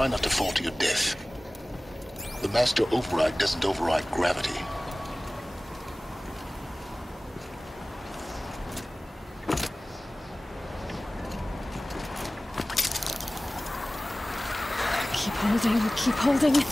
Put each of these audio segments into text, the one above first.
try not to fall to your death. The Master Override doesn't override gravity. Keep holding, keep holding.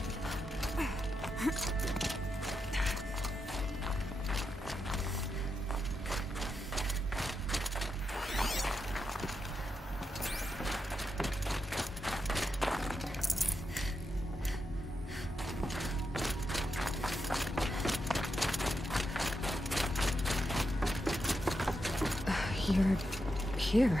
Here.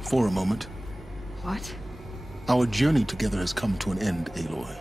For a moment, What? our journey together has come to an end, Aloy.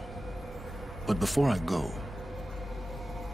But before I go,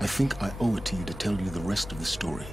I think I owe it to you to tell you the rest of the story.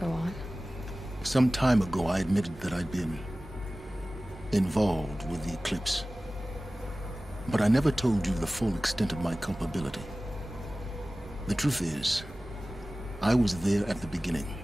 Go on. Some time ago, I admitted that I'd been involved with the eclipse. But I never told you the full extent of my culpability. The truth is, I was there at the beginning.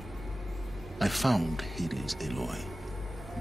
I found Hades, Aloy,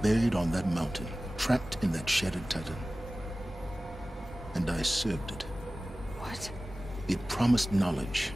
buried on that mountain, trapped in that shattered titan. And I served it. What? It promised knowledge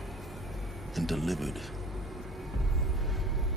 and delivered.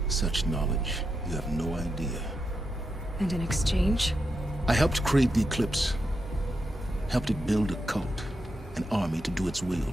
Such knowledge, you have no idea. And in exchange? I helped create the Eclipse. Helped it build a cult, an army to do its will.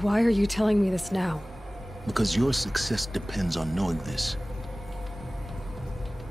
Why are you telling me this now? Because your success depends on knowing this.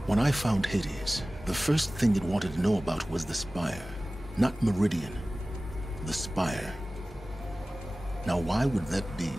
When I found Hades, the first thing it wanted to know about was the Spire. Not Meridian. The Spire. Now why would that be?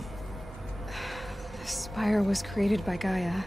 The Spire was created by Gaia.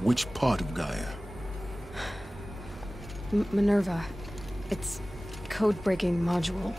Which part of Gaia? M Minerva. Its code-breaking module.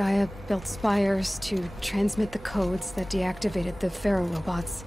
Gaia built spires to transmit the codes that deactivated the Faro robots,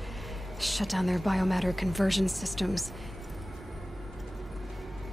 shut down their biomatter conversion systems.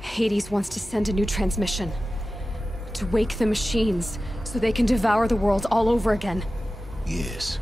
Hades wants to send a new transmission. To wake the machines, so they can devour the world all over again. Yes.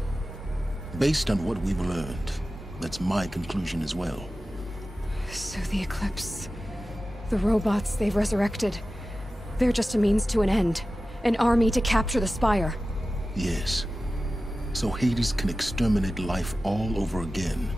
Based on what we've learned, that's my conclusion as well. So the Eclipse. The robots they've resurrected. They're just a means to an end. An army to capture the Spire. Yes. So Hades can exterminate life all over again.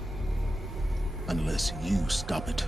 Unless you stop it.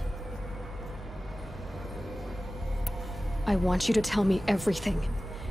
I want you to tell me everything.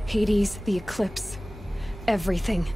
Hades, the Eclipse. Everything.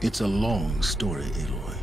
It's a long story, Aloy.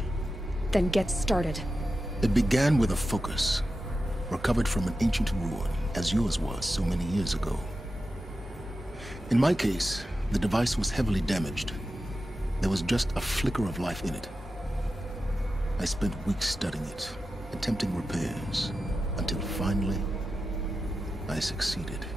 Then get started. It began with a focus, recovered from an ancient ruin, as yours was so many years ago. In my case, the device was heavily damaged. There was just a flicker of life in it. I spent weeks studying it, attempting repairs, until finally, I succeeded.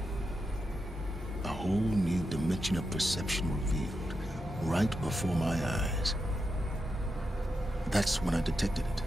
A whole new dimension of perception revealed, right before my eyes. That's when I detected it.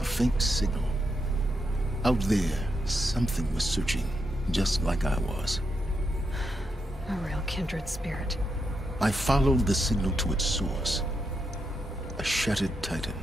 A faint signal. Out there, something was searching, just like I was. A real kindred spirit. I followed the signal to its source. A shattered titan,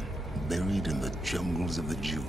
buried in the jungles of the Jewel.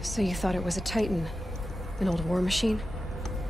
So you thought it was a Titan? An old war machine?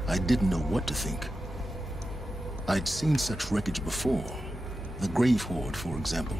I didn't know what to think. I'd seen such wreckage before. The Grave Hoard, for example.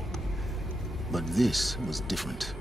But this was different.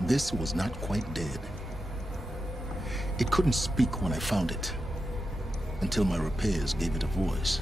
This was not quite dead. It couldn't speak when I found it, until my repairs gave it a voice.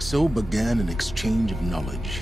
So began an exchange of knowledge,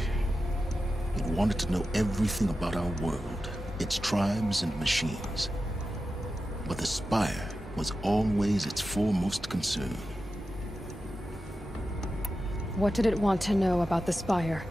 It wanted to know everything about our world, its tribes and machines. But the Spire was always its foremost concern. What did it want to know about the Spire?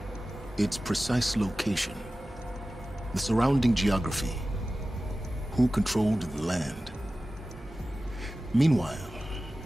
Its precise location, the surrounding geography, who controlled the land. Meanwhile,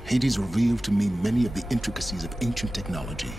Hades revealed to me many of the intricacies of ancient technology.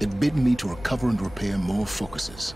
It bid me to recover and repair more focuses.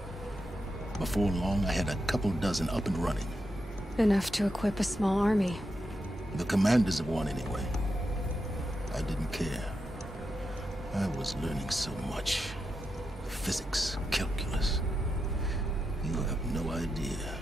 Before long, I had a couple dozen up and running. Enough to equip a small army. The commanders of one, anyway. I didn't care. I was learning so much. Physics, calculus. You have no idea.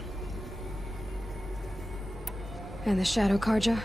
And the Shadow Carja?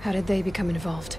How did they become involved?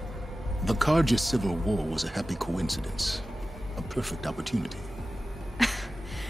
The Carja Civil War was a happy coincidence. A perfect opportunity.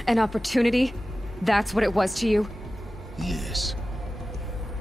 An opportunity? That's what it was to you? Yes.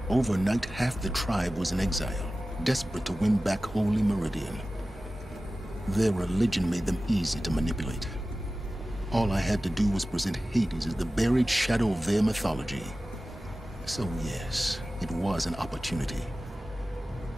Overnight, half the tribe was in exile, desperate to win back Holy Meridian. Their religion made them easy to manipulate. All I had to do was present Hades as the buried shadow of their mythology. So yes, it was an opportunity.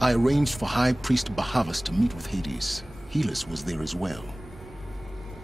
I arranged for High Priest Bahavas to meet with Hades. Helis was there as well.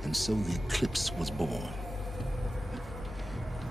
And so the Eclipse was born.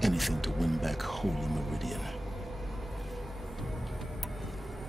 Anything to win back Holy Meridian.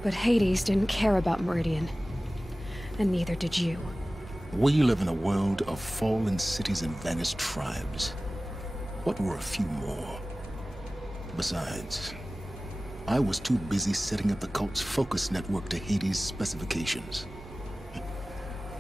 But Hades didn't care about Meridian. And neither did you. We live in a world of fallen cities and vanished tribes. What were a few more? Besides, I was too busy setting up the cult's focus network to Hades' specifications.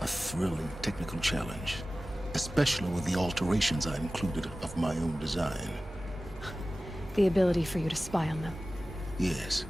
A thrilling technical challenge, especially with the alterations I included of my own design. The ability for you to spy on them. Yes.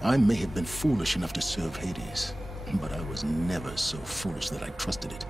I may have been foolish enough to serve Hades, but I was never so foolish that I trusted it.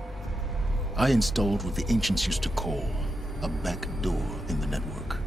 I installed what the ancients used to call a back door in the network.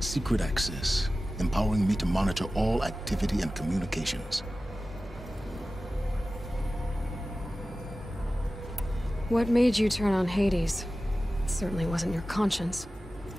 Secret access, empowering me to monitor all activity and communications. What made you turn on Hades? It certainly wasn't your conscience.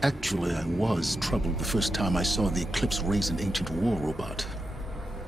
Actually, I was troubled the first time I saw the Eclipse raise an ancient war robot.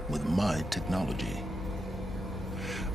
With my technology.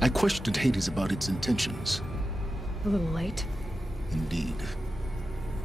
I questioned Hades about its intentions. A little late. Indeed.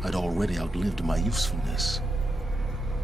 I'd already outlived my usefulness.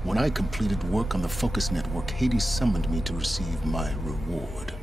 When I completed work on the Focus Network, Hades summoned me to receive my reward.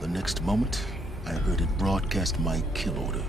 The next moment, I heard it broadcast my kill order.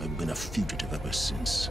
I've been a fugitive ever since.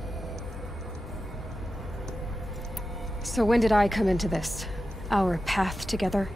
So when did I come into this? Our path together?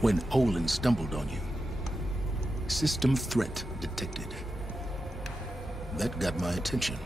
When Olin stumbled on you. System threat detected. That got my attention.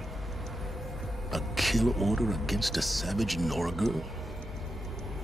A kill order against a savage Nora girl?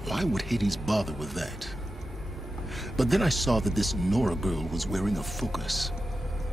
Why would Hades bother with that? But then I saw that this Nora girl was wearing a focus,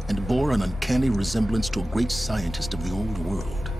and bore an uncanny resemblance to a great scientist of the old world.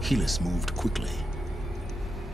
Helis moved quickly.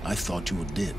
I thought you were dead.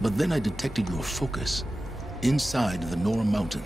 But then I detected your focus, inside the Nora Mountain.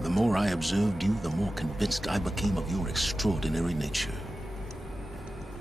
The more I observed you, the more convinced I became of your extraordinary nature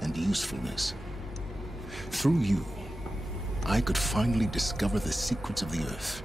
and usefulness. Through you, I could finally discover the secrets of the Earth.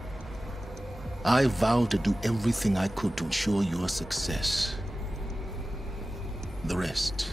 I vowed to do everything I could to ensure your success. The rest,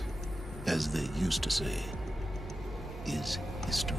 as they used to say, is history.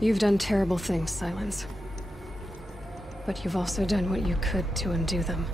You've done terrible things, Sylens. But you've also done what you could to undo them.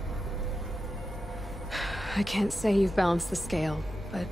I can't say you've balanced the scale, but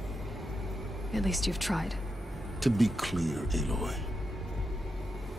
at least you've tried. To be clear, Aloy,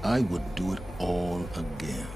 I would do it all again.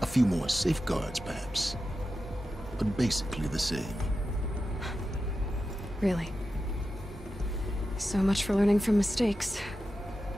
A few more safeguards, perhaps. But basically the same. Really. So much for learning from mistakes.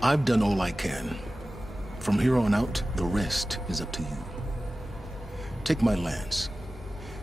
I've done all I can. From here on out, the rest is up to you. Take my lance.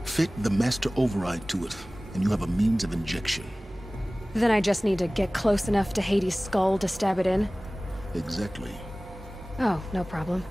Fit the Master Override to it, and you have a means of injection. Then I just need to get close enough to Hades' skull to stab it in? Exactly. Oh, no problem.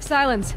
Sylens.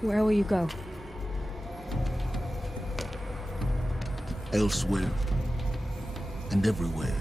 Where will you go? Elsewhere. And everywhere.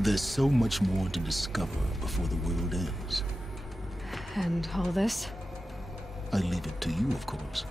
There's so much more to discover before the world ends. And all this? I leave it to you, of course.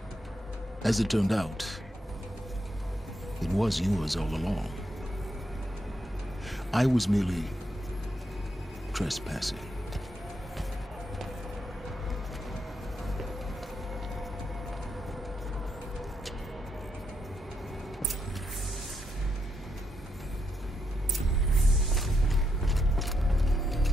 As it turned out, it was yours all along. I was merely trespassing.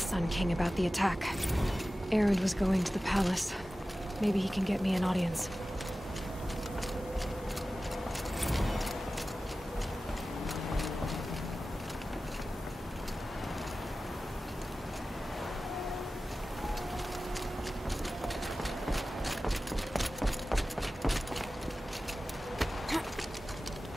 Sun King about the attack. Erend was going to the palace. Maybe he can get me an audience.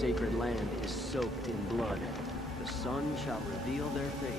Sacred land is soaked in blood. The sun shall reveal their fate.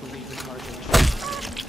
Believe.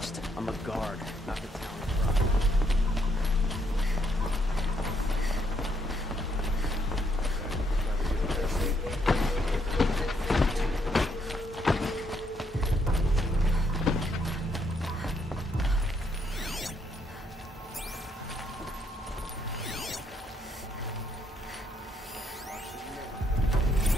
lost. I'm a guard.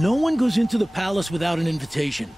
No one goes into the palace without an invitation.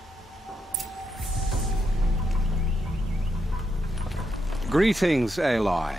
Greetings, Aloy.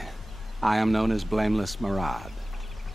I am known as Blameless Marad.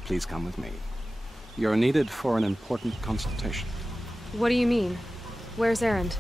Please come with me. You're needed for an important consultation. What do you mean? Where's Erend?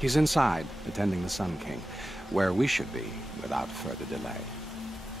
He's inside, attending the Sun King, where we should be without further delay.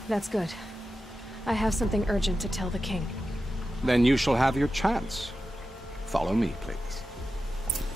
That's good. I have something urgent to tell the king. Then you shall have your chance. Follow me, please.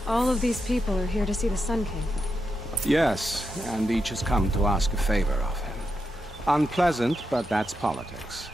All of these people are here to see the Sun King. Yes, and each has come to ask a favor of him. Unpleasant, but that's politics.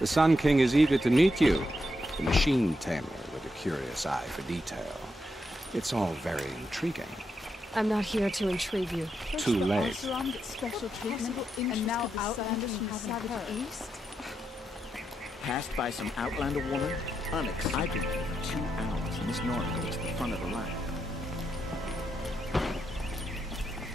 The Sun King is eager to meet you, the machine tamer with a curious eye for detail. It's all very intriguing. I'm not here to intrigue you. Too late. Oseram special treatment, and now Outlanders from the Savage East? Passed by some Outlander woman? Onyx, I've been here for two hours, and Miss Nora goes to the front of the line.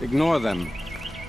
Ignore them.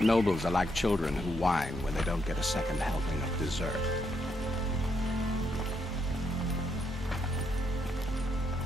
Nobles are like children who whine when they don't get a second helping of dessert.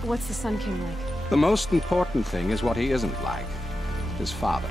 What's the Sun King like? The most important thing is what he isn't like. His father.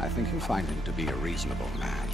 I think you'll find him to be a reasonable man.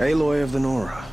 Aloy of the Nora.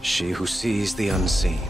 She who sees the unseen.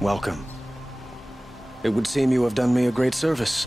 Welcome. It would seem you have done me a great service.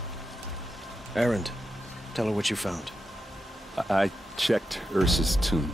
Erend, tell her what you found. I, checked Ursa's tomb.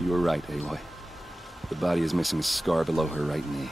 You were right, Aloy. The body is missing a scar below her right knee.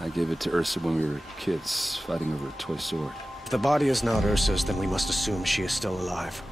I gave it to Ursa when we were kids, fighting over a toy sword. If the body is not Ursa's, then we must assume she is still alive.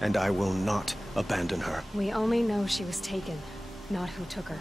And I will not abandon her. We only know she was taken, not who took her.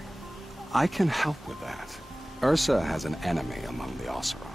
I can help with that. Ursa has an enemy among the Oseram.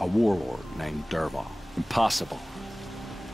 A warlord named Dervahl. Impossible.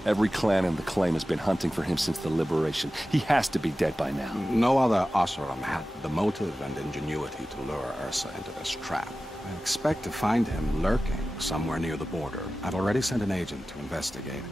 Every clan in the claim has been hunting for him since the liberation. He has to be dead by now. No other Oseram had the motive and ingenuity to lure Ursa into this trap. I expect to find him lurking somewhere near the border. I've already sent an agent to investigate.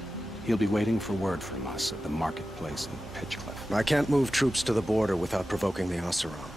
He'll be waiting for word from us at the marketplace in Pitchcliff. I can't move troops to the border without provoking the Oseram.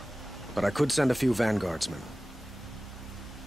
But I could send a few vanguardsmen.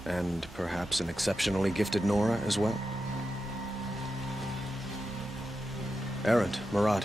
And perhaps an exceptionally gifted Nora as well. Erend, Marad,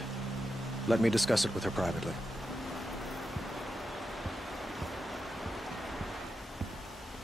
let me discuss it with her privately.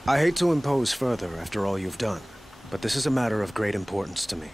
I hate to impose further after all you've done, but this is a matter of great importance to me.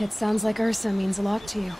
It sounds like Ursa means a lot to you.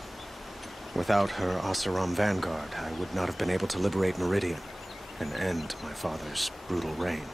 Without her Oseram vanguard, I would not have been able to liberate Meridian and end my father's brutal reign.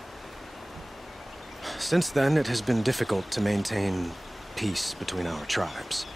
Since then, it has been difficult to maintain peace between our tribes.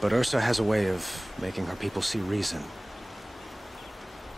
But Ursa has a way of making her people see reason.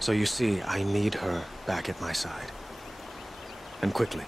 So you see, I need her back at my side. And quickly.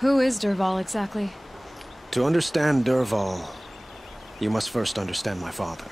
Who is Dervahl exactly? To understand Dervahl, you must first understand my father.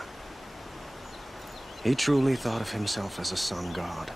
He truly thought of himself as a sun god.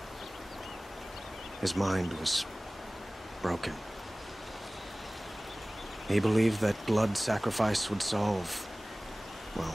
His mind was broken. He believed that blood sacrifice would solve, well,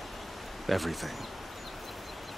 everything.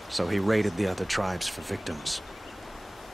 So he raided the other tribes for victims,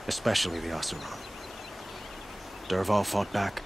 especially the Oseram. Dervahl fought back.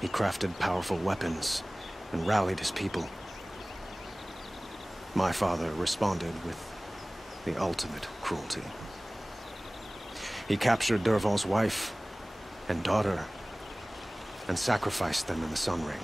He crafted powerful weapons and rallied his people. My father responded with the ultimate cruelty. He captured Dervahl's wife and daughter and sacrificed them in the Sun Ring.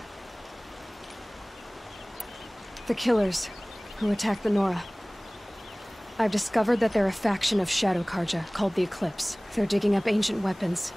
The killers who attacked the Nora. I've discovered that they're a faction of Shadow Carja called the Eclipse. They're digging up ancient weapons.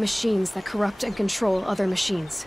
Machines that corrupt and control other machines.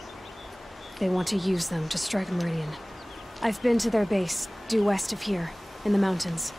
They want to use them to strike Meridian. I've been to their base, due west of here, in the mountains.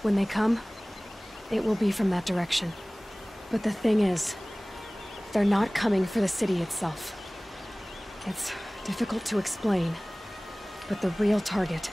When they come, it will be from that direction. But the thing is, they're not coming for the city itself. It's difficult to explain, but the real target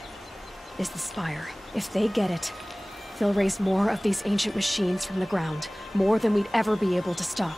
is the Spire. If they get it, they'll raise more of these ancient machines from the ground, more than we'd ever be able to stop.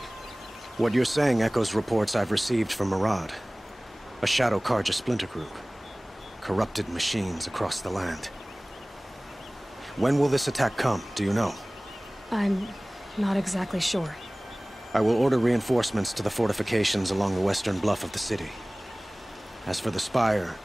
What you're saying echoes reports I've received from Marad. A Shadow Carja splinter group. Corrupted machines across the land. When will this attack come, do you know? I'm not exactly sure. I will order reinforcements to the fortifications along the western bluff of the city. As for the Spire,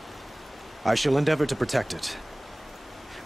I shall endeavor to protect it.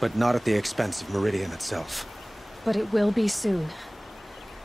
But not at the expense of Meridian itself. But it will be soon.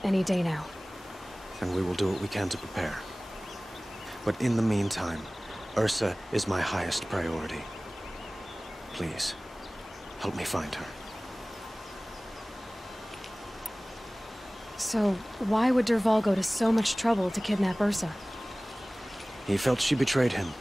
Any day now. And we will do what we can to prepare. But in the meantime, Ursa is my highest priority. Please, help me find her. So, why would Dervahl go to so much trouble to kidnap Ursa? He felt she betrayed him.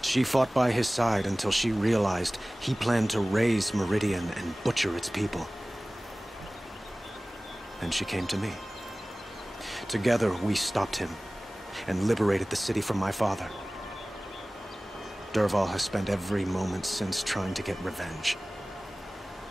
She fought by his side until she realized he planned to raise Meridian and butcher its people. And she came to me. Together, we stopped him and liberated the city from my father. Dervahl has spent every moment since trying to get revenge.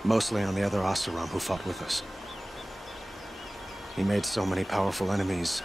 Mostly on the other Oseram who fought with us. He made so many powerful enemies.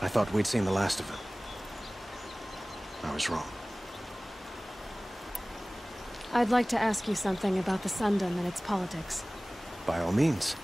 I thought we'd seen the last of him. I was wrong. I'd like to ask you something about the Sundom and its politics. By all means.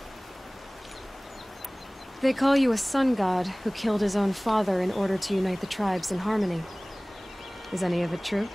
They call you a sun god who killed his own father in order to unite the tribes in harmony. Is any of it true?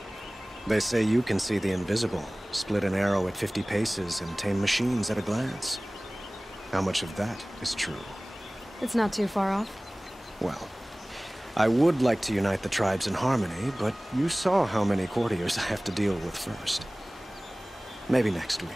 They say you can see the invisible, split an arrow at 50 paces, and tame machines at a glance. How much of that is true? It's not too far off. Well, I would like to unite the tribes in harmony, but you saw how many courtiers I have to deal with first. Maybe next week.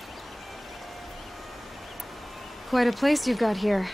Quite a place you've got here.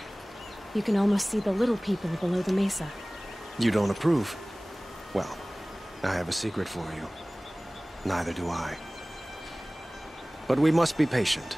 You can almost see the little people below the mesa. You don't approve? Well, I have a secret for you. Neither do I. But we must be patient.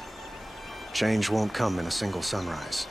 Change won't come in a single sunrise.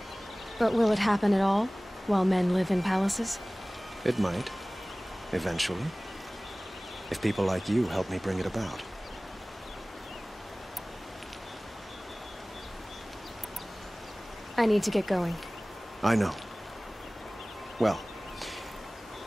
But will it happen at all, while men live in palaces? It might. Eventually. If people like you help me bring it about. I need to get going. I know. Well,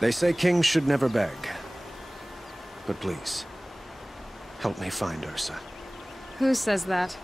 they say kings should never beg. But please, help me find Ursa. Who says that?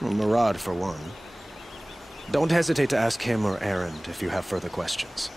Well, Marad, for one. Don't hesitate to ask him or Erend if you have further questions.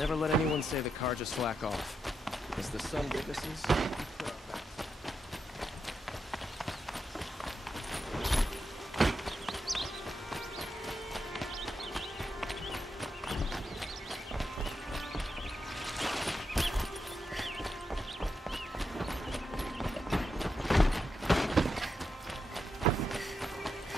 Never let anyone say the Carja slack off. Because the sun witnesses,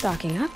Stocking up.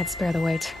Can't spare the weight.